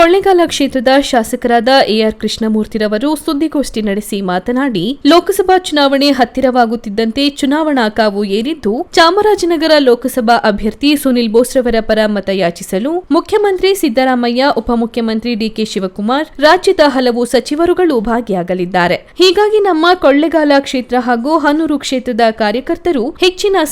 ಕೊಳ್ಳೇಗಾಲ ಕ್ಷೇತ್ರದ ಶಾಸಕರಾದ ಎಆರ್ ಕೃಷ್ಣಮೂರ್ತಿರವರು ಸುದ್ದಿಗೋಷ್ಠಿ ನಡೆಸಿ ಮಾತನಾಡಿ, ಲೋಕಸಭಾ ಚುನಾವಣೆ ಹತ್ತಿರವಾಗುತ್ತಿದ್ದಂತೆ ಚುನಾವಣಾ ಕಾವು ಏರಿದ್ದು, ಚಾಮರಾಜನಗರ ಲೋಕಸಭಾ ಅಭ್ಯರ್ಥಿ ಸುನಿಲ್ ಬೋಸ್ರವರ ಪರ ಮತ ಯಾಚಿಸಲು ಮುಖ್ಯಮಂತ್ರಿ ಸಿದ್ದರಾಮಯ್ಯ, ಉಪಮುಖ್ಯಮಂತ್ರಿ ಡಿಕೆ ಶಿವಕುಮಾರ್, ರಾಜ್ಯದ ಹಲವು ಸಚಿವರುಗಳು ಭಾಗಿಯಾಗಲಿದ್ದಾರೆ. ಹೀಗಾಗಿ ನಮ್ಮ ಕೊಳ್ಳೇಗಾಲ ಕ್ಷೇತ್ರ ಹಾಗೂ ಹನೂರು ಕ್ಷೇತ್ರದ ಕಾರ್ಯಕರ್ತರು ಹೆಚ್ಚಿನ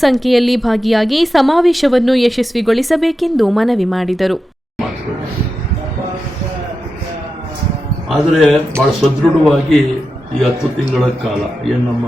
ಸಂಖ್ಯೆಯಲ್ಲಿ ಭಾಗಿಯಾಗಿ ಸಮಾವೇಶವನ್ನು ಯಶಸ್ವಿಗೊಳಿಸಬೇಕೆಂದು ಮನವಿ ಮಾಡಿದರು. ಆದರೆ ಭಾಳ ಸದೃಢವಾಗಿ ಈ ಹತ್ತು ತಿಂಗಳ ಕಾಲ, ಏನು ನಮ್ಮ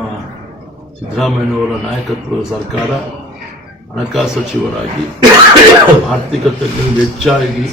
ಸಿದ್ದರಾಮಯ್ಯನವರ ನಾಯಕತ್ವದ ಸರ್ಕಾರ, ಹಣಕಾಸು ಸಚಿವರಾಗಿ, ಆರ್ಥಿಕ ತಜ್ಞರು ಹೆಚ್ಚಾಗಿ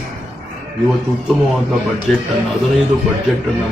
ಇವತ್ತು ಉತ್ತಮವಾದ ಬಡ್ಜೆಟನ್ನು ಹದಿನೈದು ಬಡ್ಜೆಟನ್ನು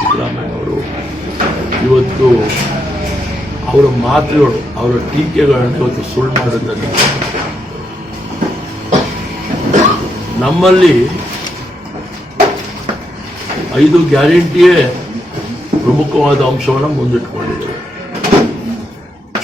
ಸಿದ್ದರಾಮಯ್ಯನವರು ಇವತ್ತು ಅವರ ಮಾತುಗಳು, ಅವರ ಟೀಕೆಗಳನ್ನು ಇವತ್ತು ಸುಳ್ಳು ಮಾಡಿದ್ದಾರೆ. ನಮ್ಮಲ್ಲಿ ಐದು ಗ್ಯಾರಂಟಿಯೇ ಪ್ರಮುಖವಾದ ಅಂಶವನ್ನು ಮುಂದಿಟ್ಟುಕೊಂಡಿದೆ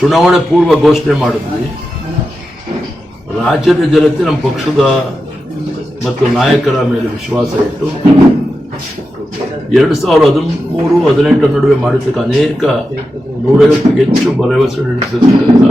ಚುನಾವಣೆ ಪೂರ್ವ ಘೋಷಣೆ ಮಾಡಿದ್ವಿ. ರಾಜ್ಯದ ಜನತೆ ನಮ್ಮ ಪಕ್ಷದ ಮತ್ತು ನಾಯಕರ ಮೇಲೆ ವಿಶ್ವಾಸ ಇಟ್ಟು ಎರಡು ಸಾವಿರದ ಹದಿಮೂರು, ಹದಿನೆಂಟರ ನಡುವೆ ಮಾಡಿರ್ತಕ್ಕ ಅನೇಕ ನೂರೈವತ್ತಿಗೆ ಹೆಚ್ಚು ಭರವಸೆ ನೀಡಿರ್ತಕ್ಕಂಥ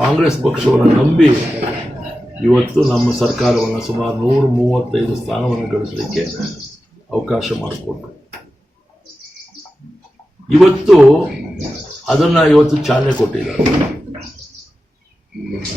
ಕಾಂಗ್ರೆಸ್ ಪಕ್ಷವನ್ನು ನಂಬಿ ಇವತ್ತು ನಮ್ಮ ಸರ್ಕಾರವನ್ನು ಸುಮಾರು ನೂರ ಮೂವತ್ತೈದು ಸ್ಥಾನವನ್ನು ಗಳಿಸಲಿಕ್ಕೆ ಅವಕಾಶ ಮಾಡಿಕೊಟ್ರು. ಇವತ್ತು ಅದನ್ನ ಇವತ್ತು ಚಾಲನೆ ಕೊಟ್ಟಿದ್ದಾರೆ.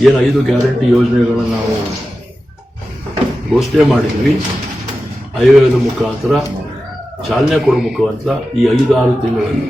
ಏನು ಐದು ಗ್ಯಾರಂಟಿ ಯೋಜನೆಗಳನ್ನು ನಾವು ಘೋಷಣೆ ಮಾಡಿದ್ವಿ. ಆಯೋಗದ ಮುಖಾಂತರ ಚಾಲನೆ ಕೊಡೋ ಮುಖಾಂತರ ಈ ಐದಾರು ತಿಂಗಳಲ್ಲಿ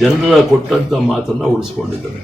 ಜನರ ಕೊಟ್ಟಂತ ಮಾತನ್ನ ಉಳಿಸ್ಕೊಂಡಿದ್ದಾರೆ.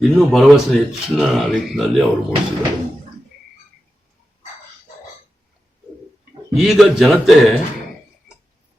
ಇನ್ನೂ ಭರವಸೆ ಹೆಚ್ಚಿನ ರೀತಿಯಲ್ಲಿ ಅವರು ಮೂಡಿಸಿದ್ದಾರೆ. ಈಗ ಜನತೆ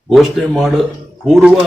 ಘೋಷಣೆ ಮಾಡ ಪೂರ್ವ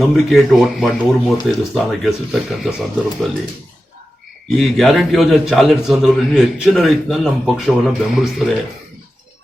ನಂಬಿಕೆ ಇಟ್ಟು ಓಟ್ ಮಾಡಿ ನೂರ ಮೂವತ್ತೈದು ಸ್ಥಾನ ಗೆಲ್ಲಿಸಿರ್ತಕ್ಕಂಥ ಸಂದರ್ಭದಲ್ಲಿ ಈ ಗ್ಯಾರಂಟಿ ಯೋಜನೆ ಚಾಲನೆ ಸಂದರ್ಭದಲ್ಲಿ ಹೆಚ್ಚಿನ ರೀತಿಯಲ್ಲಿ ನಮ್ಮ ಪಕ್ಷವನ್ನು ಬೆಂಬಲಿಸ್ತಾರೆ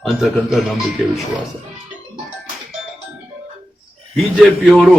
ಅಂತಕ್ಕಂಥ ನಂಬಿಕೆ ವಿಶ್ವಾಸ. ಬಿ ಜೆ ಪಿಯವರು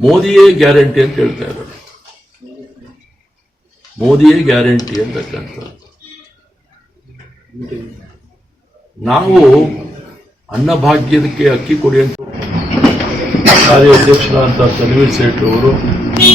ಮೋದಿಯೇ ಗ್ಯಾರಂಟಿ ಅಂತ ಹೇಳ್ತಾ ಇದ್ದಾರೆ. ಮೋದಿಯೇ ಗ್ಯಾರಂಟಿ ಅಂತಕ್ಕಂಥ. ನಾವು ಅನ್ನಭಾಗ್ಯಕ್ಕೆ ಅಕ್ಕಿ ಕೊಡಿ ಅಂತ ಕಾರ್ಯಾಧ್ಯಕ್ಷರಾದಂಥ ತನ್ವೀರ್ ಅವರು